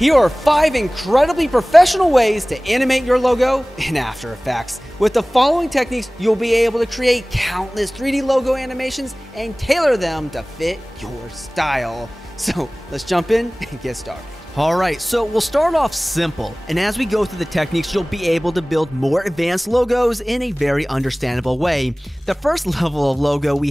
Here are five incredibly professional ways to animate your logo in After Effects. With the following techniques, you'll be able to create countless 3D logo animations and tailor them to fit your style. So let's jump in and get started. Alright, so we'll start off simple, and as we go through the techniques, you'll be able to build more advanced logos in a very understandable way. The first level of logo we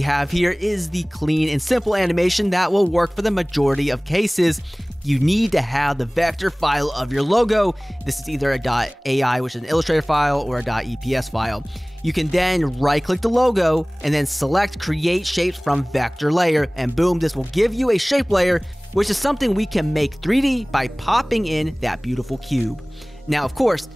have here is the clean and simple animation that will work for the majority of cases. You need to have the vector file of your logo. This is either a .ai, which is an Illustrator file, or a .eps file. You can then right click the logo and then select create shapes from vector layer and boom, this will give you a shape layer which is something we can make 3D by popping in that beautiful cube. Now, of course,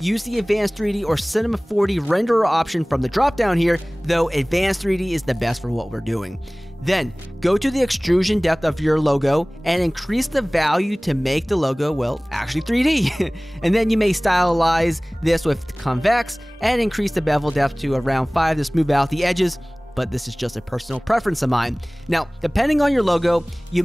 use the Advanced 3D or Cinema 4D renderer option from the dropdown here, though Advanced 3D is the best for what we're doing. Then, go to the extrusion depth of your logo and increase the value to make the logo, well, actually 3D. and then you may stylize this with convex and increase the bevel depth to around 5 to smooth out the edges but this is just a personal preference of mine. Now, depending on your logo, you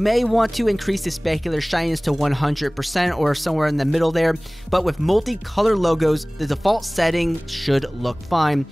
may want to increase the specular shininess to 100% or somewhere in the middle there, but with multicolor logos, the default setting should look fine.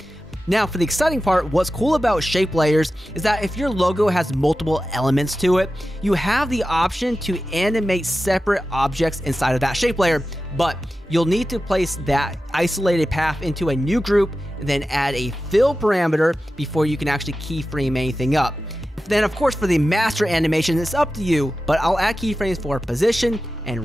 Now, for the exciting part, what's cool about shape layers is that if your logo has multiple elements to it, you have the option to animate separate objects inside of that shape layer, but you'll need to place that isolated path into a new group, and then add a fill parameter before you can actually keyframe anything up. Then of course for the master animation, it's up to you, but I'll add keyframes for position and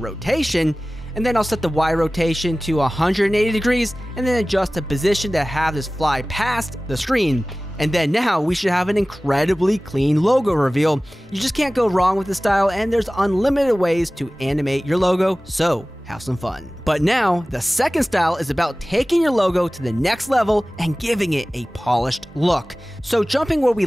rotation, and then I'll set the Y rotation to 180 degrees and then adjust the position to have this fly past the screen. And then now we should have an incredibly clean logo reveal. You just can't go wrong with the style and there's unlimited ways to animate your logo, so have some fun. But now, the second style is about taking your logo to the next level and giving it a polished look. So jumping where we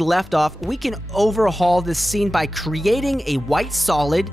left off, we can overhaul this scene by creating a white solid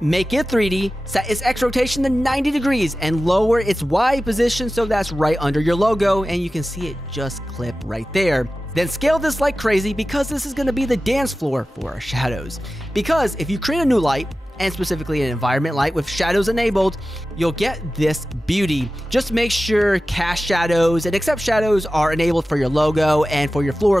Make it 3D, set its X rotation to 90 degrees, and lower its Y position so that's right under your logo, and you can see it just clip right there. Then scale this like crazy because this is going to be the dance floor for our shadows. Because if you create a new light, and specifically an environment light with shadows enabled, you'll get this beauty. Just make sure cast shadows and accept shadows are enabled for your logo and for your floor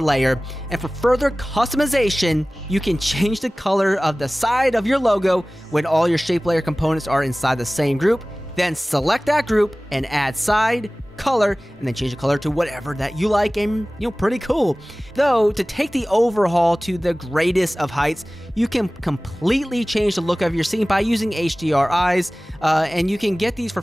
layer. And for further customization, you can change the color of the side of your logo when all your shape layer components are inside the same group. Then select that group and add side, color and then change the color to whatever that you like and you know pretty cool though to take the overhaul to the greatest of heights you can completely change the look of your scene by using HDRIs uh, and you can get these for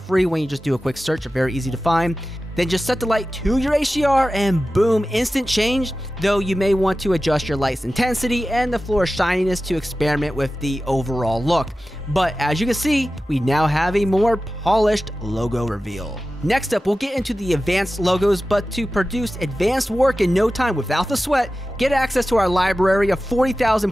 free when you just do a quick search they're very easy to find then just set the light to your HDR and boom, instant change, though you may want to adjust your light's intensity and the floor shininess to experiment with the overall look. But as you can see, we now have a more polished logo reveal. Next up, we'll get into the advanced logos, but to produce advanced work in no time without the sweat, get access to our library of 40,000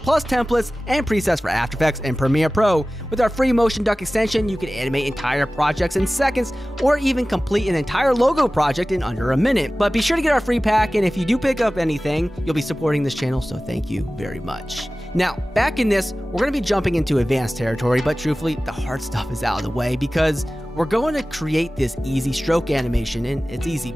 plus templates and presets for After Effects and Premiere Pro. With our free Motion Duck extension, you can animate entire projects in seconds, or even complete an entire logo project in under a minute. But be sure to get our free pack, and if you do pick up anything, you'll be supporting this channel, so thank you very much. Now, back in this, we're going to be jumping into advanced territory, but truthfully, the hard stuff is out of the way because we're going to create this easy stroke animation and it's easy.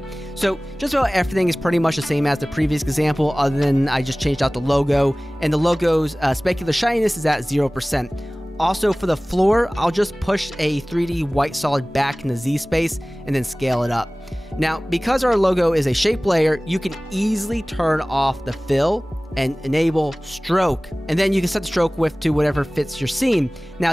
So just about everything is pretty much the same as the previous example other than I just changed out the logo and the logo's uh, specular shininess is at 0%. Also for the floor, I'll just push a 3D white solid back in the Z space and then scale it up. Now, because our logo is a shape layer, you can easily turn off the fill and enable stroke. And then you can set the stroke width to whatever fits your scene. Now,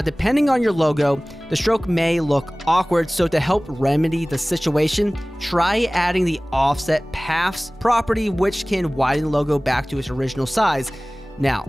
depending on your logo, the stroke may look awkward. So to help remedy the situation, try adding the offset paths property, which can widen the logo back to its original size. Now,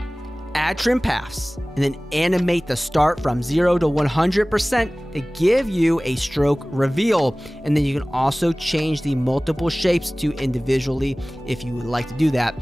add trim paths and then animate the start from 0 to 100% to give you a stroke reveal. And then you can also change the multiple shapes to individually if you would like to do that.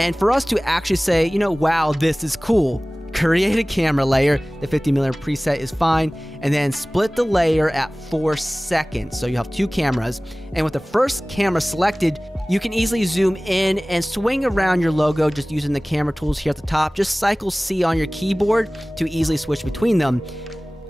And for us to actually say, you know, wow, this is cool, create a camera layer. The 50 millimeter preset is fine. And then split the layer at four seconds. So you have two cameras. And with the first camera selected, you can easily zoom in and swing around your logo just using the camera tools here at the top. Just cycle C on your keyboard to easily switch between them.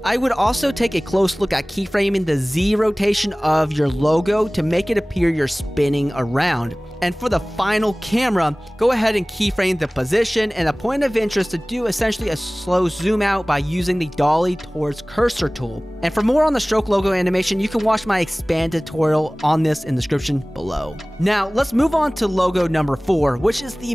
I would also take a close look at keyframing the Z rotation of your logo to make it appear you're spinning around. And for the final camera, go ahead and keyframe the position and a point of interest to do essentially a slow zoom out by using the dolly towards cursor tool. And for more on the stroke logo animation, you can watch my expanded tutorial on this in the description below. Now, let's move on to logo number four, which is the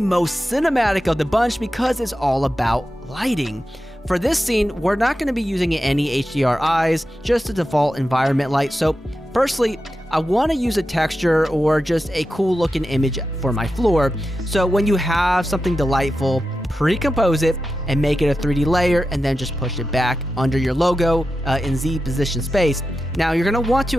most cinematic of the bunch because it's all about lighting. For this scene, we're not going to be using any HDRIs, just a default environment light. So firstly, I want to use a texture or just a cool looking image for my floor. So when you have something delightful, pre-compose it and make it a 3D layer and then just push it back under your logo uh, in Z position space. Now you're to want to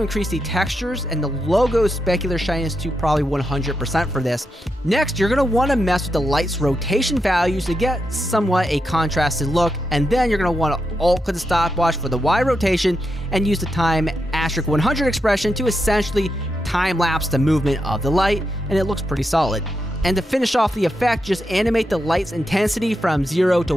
increase the textures and the logo's specular shininess to probably 100% for this. Next, you're want to mess with the light's rotation values to get somewhat a contrasted look and then you're want to alt click the stopwatch for the Y rotation and use the time asterisk 100 expression to essentially time lapse the movement of the light and it looks pretty solid. And to finish off the effect, just animate the light's intensity from 0 to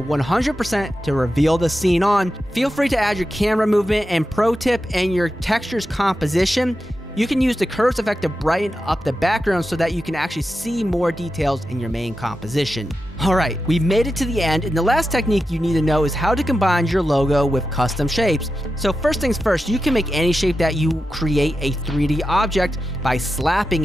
100% to reveal the scene on. Feel free to add your camera movement and pro tip and your texture's composition. You can use the curves effect to brighten up the background so that you can actually see more details in your main composition. Alright, we've made it to the end, and the last technique you need to know is how to combine your logo with custom shapes. So first things first, you can make any shape that you create a 3D object by slapping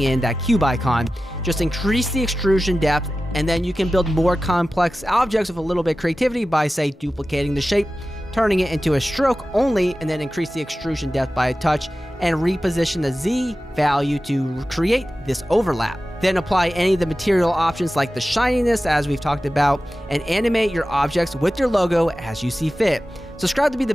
in that cube icon. Just increase the extrusion depth, and then you can build more complex objects with a little bit of creativity by, say, duplicating the shape turning it into a stroke only, and then increase the extrusion depth by a touch, and reposition the Z value to create this overlap. Then apply any of the material options like the shininess as we've talked about, and animate your objects with your logo as you see fit. Subscribe to be the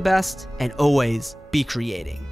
best, and always be creating.